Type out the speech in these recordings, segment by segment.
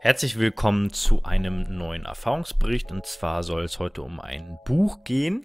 Herzlich willkommen zu einem neuen Erfahrungsbericht. Und zwar soll es heute um ein Buch gehen.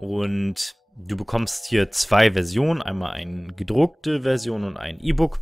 Und du bekommst hier zwei Versionen, einmal eine gedruckte Version und ein E-Book.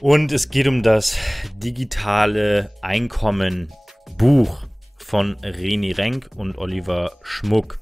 Und es geht um das digitale Einkommen Buch von Reni Renk und Oliver Schmuck.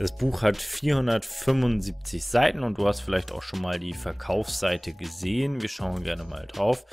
Das Buch hat 475 Seiten und du hast vielleicht auch schon mal die Verkaufsseite gesehen. Wir schauen gerne mal drauf.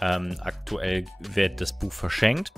Ähm, aktuell wird das Buch verschenkt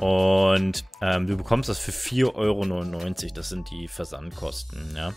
und ähm, du bekommst das für 4,99 Euro. Das sind die Versandkosten. Ja?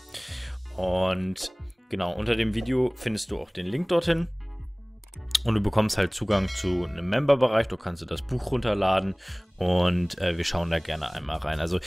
Und genau, unter dem Video findest du auch den Link dorthin. Und du bekommst halt Zugang zu einem Member-Bereich. Du kannst dir das Buch runterladen und äh, wir schauen da gerne einmal rein. Also,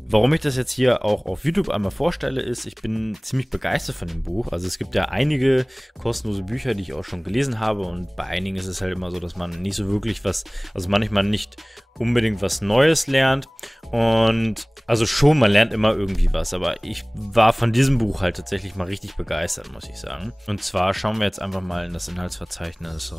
warum ich das jetzt hier auch auf YouTube einmal vorstelle, ist, ich bin ziemlich begeistert von dem Buch. Also, es gibt ja einige kostenlose Bücher, die ich auch schon gelesen habe und bei einigen ist es halt immer so, dass man nicht so wirklich was, also manchmal nicht unbedingt was Neues lernt und also schon, man lernt immer irgendwie was, aber ich war von diesem Buch halt tatsächlich mal richtig begeistert, muss ich sagen. Und zwar schauen wir jetzt einfach mal in das Inhaltsverzeichnis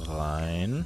rein.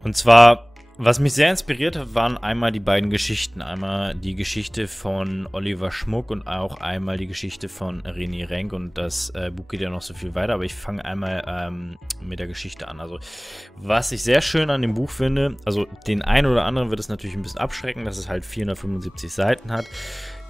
Und zwar was mich sehr inspiriert hat, waren einmal die beiden Geschichten. Einmal die Geschichte von Oliver Schmuck und auch einmal die Geschichte von René Renk. Und das äh, Buch geht ja noch so viel weiter, aber ich fange einmal ähm, mit der Geschichte an. Also, was ich sehr schön an dem Buch finde, also den einen oder anderen wird es natürlich ein bisschen abschrecken, dass es halt 475 Seiten hat.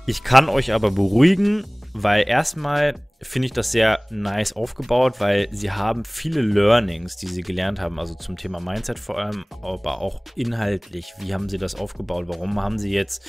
Ich kann euch aber beruhigen, weil erstmal finde ich das sehr nice aufgebaut, weil sie haben viele Learnings, die sie gelernt haben, also zum Thema Mindset vor allem, aber auch inhaltlich. Wie haben sie das aufgebaut? Warum haben sie jetzt,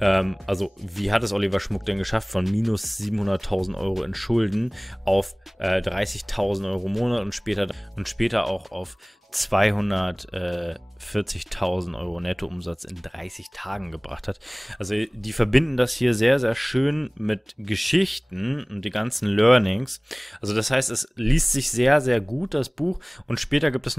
ähm, also wie hat es Oliver Schmuck denn geschafft, von minus 700.000 Euro in Schulden auf äh, 30.000 Euro im Monat und später, und später auch auf 240.000 Euro Nettoumsatz in 30 Tagen gebracht hat. Also die verbinden das hier sehr, sehr schön mit Geschichten und die ganzen Learnings. Also das heißt, es liest sich sehr, sehr gut, das Buch. Und später gibt es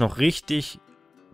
noch richtig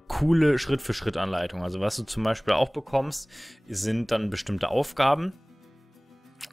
coole Schritt-für-Schritt-Anleitungen. Also was du zum Beispiel auch bekommst, sind dann bestimmte Aufgaben.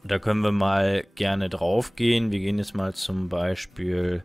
Da können wir mal gerne drauf gehen. Wir gehen jetzt mal zum Beispiel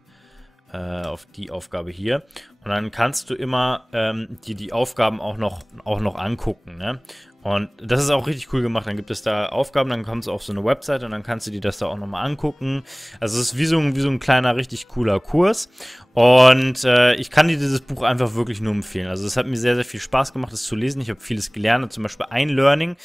äh, auf die Aufgabe hier. Und dann kannst du immer ähm, die, die Aufgaben auch noch, auch noch angucken. Ne? Und das ist auch richtig cool gemacht. Dann gibt es da Aufgaben, dann kommst du auf so eine Website und dann kannst du dir das da auch nochmal angucken. Also es ist wie so, ein, wie so ein kleiner, richtig cooler Kurs. Und äh, ich kann dir dieses Buch einfach wirklich nur empfehlen. Also es hat mir sehr, sehr viel Spaß gemacht, es zu lesen. Ich habe vieles gelernt. Zum Beispiel ein Learning,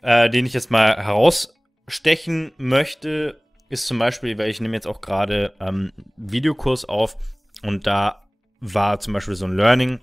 äh, den ich jetzt mal herausstechen möchte, ist zum Beispiel, weil ich nehme jetzt auch gerade ähm, Videokurs auf und da war zum Beispiel so ein Learning,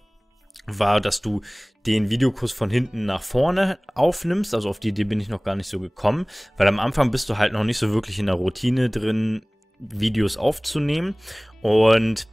war, dass du den Videokurs von hinten nach vorne aufnimmst. Also auf die Idee bin ich noch gar nicht so gekommen, weil am Anfang bist du halt noch nicht so wirklich in der Routine drin, Videos aufzunehmen und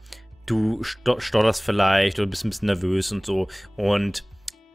du stotterst vielleicht oder bist ein bisschen nervös und so und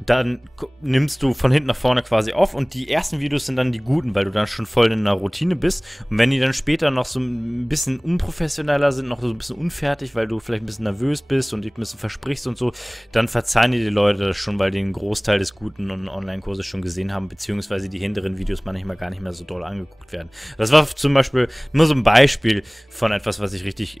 dann nimmst du von hinten nach vorne quasi auf und die ersten Videos sind dann die guten, weil du dann schon voll in einer Routine bist. Und wenn die dann später noch so ein bisschen unprofessioneller sind, noch so ein bisschen unfertig, weil du vielleicht ein bisschen nervös bist und dich ein bisschen versprichst und so, dann verzeihen dir die Leute das schon, weil die einen Großteil des guten Online-Kurses schon gesehen haben, beziehungsweise die hinteren Videos manchmal gar nicht mehr so doll angeguckt werden. Das war zum Beispiel nur so ein Beispiel von etwas, was ich richtig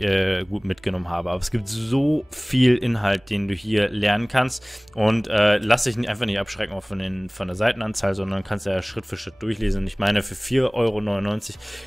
äh, gut mitgenommen habe. Aber es gibt so viel Inhalt, den du hier lernen kannst und äh, lass dich einfach nicht abschrecken auch von, den, von der Seitenanzahl, sondern kannst ja Schritt für Schritt durchlesen. Und ich meine, für 4,99 Euro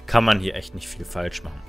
kann man hier echt nicht viel falsch machen.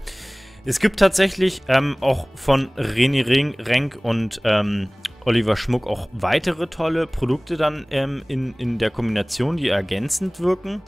Es gibt tatsächlich ähm, auch von René Ring, Renk und ähm, Oliver Schmuck auch weitere tolle Produkte dann ähm, in, in der Kombination, die ergänzend wirken.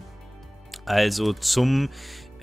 Also zum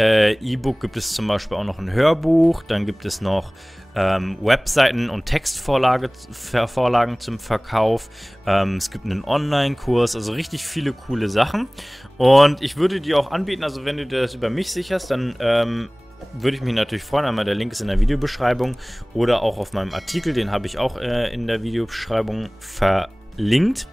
äh, E-Book gibt es zum Beispiel auch noch ein Hörbuch, dann gibt es noch ähm, Webseiten und Textvorlagen zum Verkauf. Ähm, es gibt einen Online-Kurs, also richtig viele coole Sachen. Und ich würde die auch anbieten, also wenn du das über mich sicherst, dann ähm, würde ich mich natürlich freuen. Einmal der Link ist in der Videobeschreibung oder auch auf meinem Artikel, den habe ich auch äh, in der Videobeschreibung verlinkt verlinkt.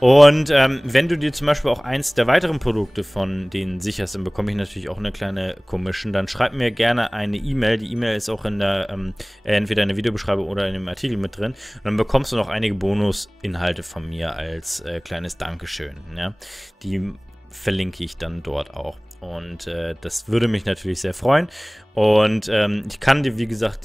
Und ähm, wenn du dir zum Beispiel auch eins der weiteren Produkte von denen sicherst, dann bekomme ich natürlich auch eine kleine Commission. Dann schreib mir gerne eine E-Mail. Die E-Mail ist auch in der, ähm, entweder in der Videobeschreibung oder in dem Artikel mit drin. Und dann bekommst du noch einige Bonusinhalte von mir als äh, kleines Dankeschön. Ja? Die verlinke ich dann dort auch. Und äh, das würde mich natürlich sehr freuen. Und ähm, ich kann dir, wie gesagt,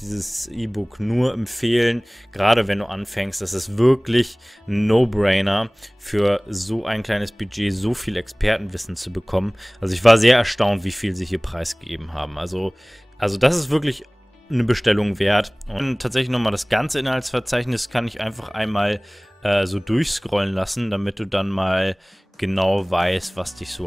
dieses E-Book nur empfehlen, gerade wenn du anfängst. Das ist wirklich ein No-Brainer für so ein kleines Budget, so viel Expertenwissen zu bekommen. Also ich war sehr erstaunt, wie viel sie hier preisgegeben haben. Also, also das ist wirklich eine Bestellung wert. Und tatsächlich nochmal das ganze Inhaltsverzeichnis kann ich einfach einmal äh, so durchscrollen lassen, damit du dann mal genau weißt, was dich so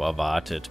erwartet.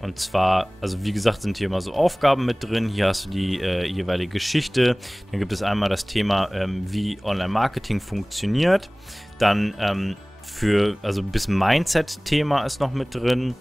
Und zwar, also wie gesagt, sind hier immer so Aufgaben mit drin. Hier hast du die äh, jeweilige Geschichte. Dann gibt es einmal das Thema, ähm, wie Online-Marketing funktioniert. Dann ähm, für, also bis Mindset-Thema ist noch mit drin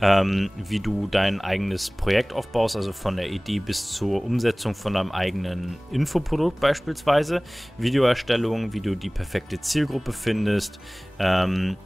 ähm, wie du dein eigenes Projekt aufbaust, also von der Idee bis zur Umsetzung von deinem eigenen Infoprodukt beispielsweise, Videoerstellung, wie du die perfekte Zielgruppe findest, ähm,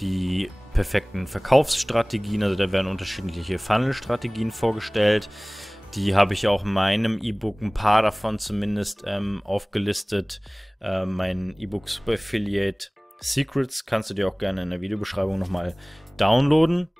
die perfekten Verkaufsstrategien, also da werden unterschiedliche Funnel-Strategien vorgestellt. Die habe ich auch in meinem E-Book, ein paar davon zumindest ähm, aufgelistet. Äh, mein E-Book Super Affiliate Secrets kannst du dir auch gerne in der Videobeschreibung nochmal downloaden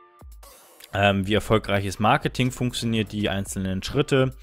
ähm, wie erfolgreiches Marketing funktioniert, die einzelnen Schritte,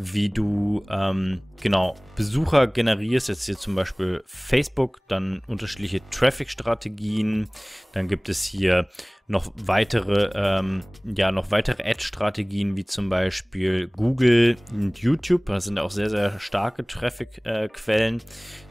wie du ähm, genau Besucher generierst, jetzt hier zum Beispiel Facebook, dann unterschiedliche Traffic-Strategien, dann gibt es hier noch weitere, ähm, ja, noch weitere Ad-Strategien, wie zum Beispiel Google und YouTube, das sind auch sehr, sehr starke Traffic-Quellen. Äh,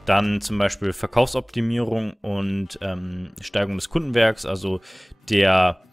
dann zum Beispiel Verkaufsoptimierung und ähm, Steigerung des Kundenwerks, also der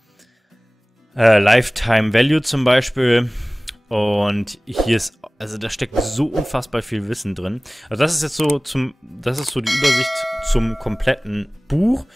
äh, Lifetime Value zum Beispiel. Und hier ist, also da steckt so unfassbar viel Wissen drin. Also das ist jetzt so zum, das ist so die Übersicht zum kompletten Buch.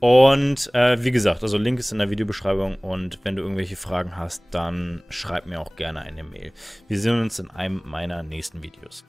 Und äh, wie gesagt, also Link ist in der Videobeschreibung und wenn du irgendwelche Fragen hast, dann schreib mir auch gerne eine Mail. Wir sehen uns in einem meiner nächsten Videos.